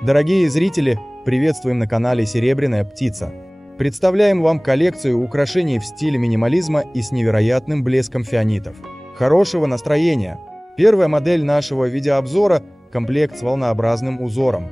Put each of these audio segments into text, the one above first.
Дорогие зрители, приветствуем на канале Серебряная птица. Представляем вам коллекцию украшений в стиле минимализма и с невероятным блеском фианитов. Хорошего настроения! Первая модель нашего видеообзора – комплект с волнообразным узором.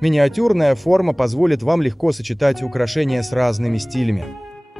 Миниатюрная форма позволит вам легко сочетать украшения с разными стилями.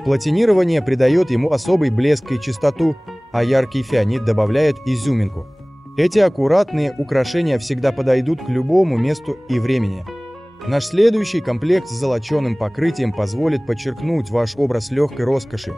Платинирование придает ему особый блеск и чистоту, а яркий фианит добавляет изюминку. Эти аккуратные украшения всегда подойдут к любому месту и времени. Наш следующий комплект с золоченым покрытием позволит подчеркнуть ваш образ легкой роскоши.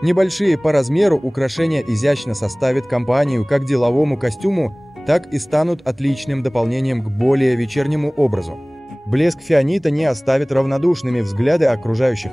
Небольшие по размеру украшения изящно составят компанию как деловому костюму, так и станут отличным дополнением к более вечернему образу. Блеск фианита не оставит равнодушными взгляды окружающих.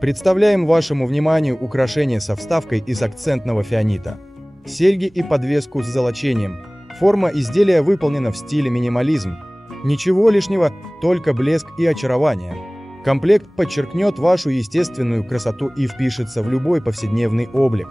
Представляем вашему вниманию украшение со вставкой из акцентного фианита. Серьги и подвеску с золочением. Форма изделия выполнена в стиле минимализм. Ничего лишнего, только блеск и очарование. Комплект подчеркнет вашу естественную красоту и впишется в любой повседневный облик.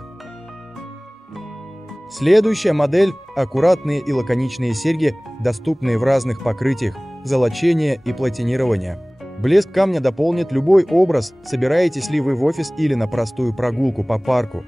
Следующая модель – аккуратные и лаконичные серьги, доступные в разных покрытиях, золочение и платинирование. Блеск камня дополнит любой образ, собираетесь ли вы в офис или на простую прогулку по парку.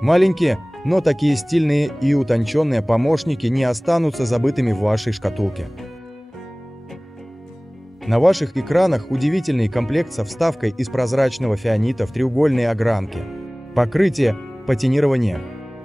Маленькие, но такие стильные и утонченные помощники не останутся забытыми в вашей шкатулке. На ваших экранах удивительный комплект со вставкой из прозрачного фианита в треугольные огранки. Покрытие, патинирование.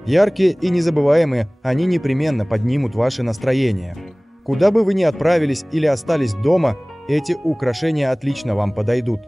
Яркие и незабываемые, они непременно поднимут ваше настроение. Куда бы вы ни отправились или остались дома, эти украшения отлично вам подойдут.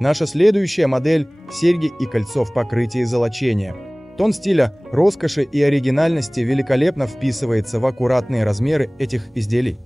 Наша следующая модель – серьги и кольцо в покрытии золочения – Тон стиля, роскоши и оригинальности великолепно вписывается в аккуратные размеры этих изделий.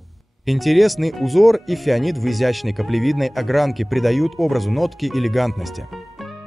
Интересный узор и фианит в изящной каплевидной огранке придают образу нотки элегантности.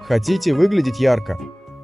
Хотите выглядеть ярко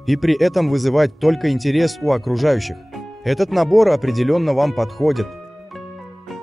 и при этом вызывать только интерес у окружающих? Этот набор определенно вам подходит.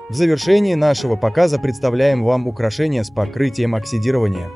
В завершении нашего показа представляем вам украшения с покрытием оксидирования.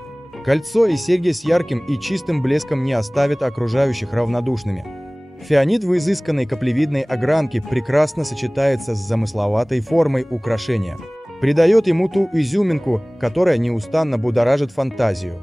Кольцо и серьги с ярким и чистым блеском не оставят окружающих равнодушными. Фианит в изысканной каплевидной огранке прекрасно сочетается с замысловатой формой украшения. Придает ему ту изюминку, которая неустанно будоражит фантазию.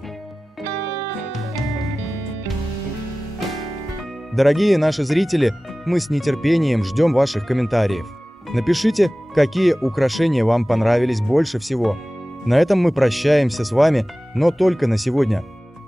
Дорогие наши зрители, мы с нетерпением ждем ваших комментариев. Напишите, какие украшения вам понравились больше всего – на этом мы прощаемся с вами, но только на сегодня.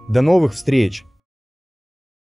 До новых встреч!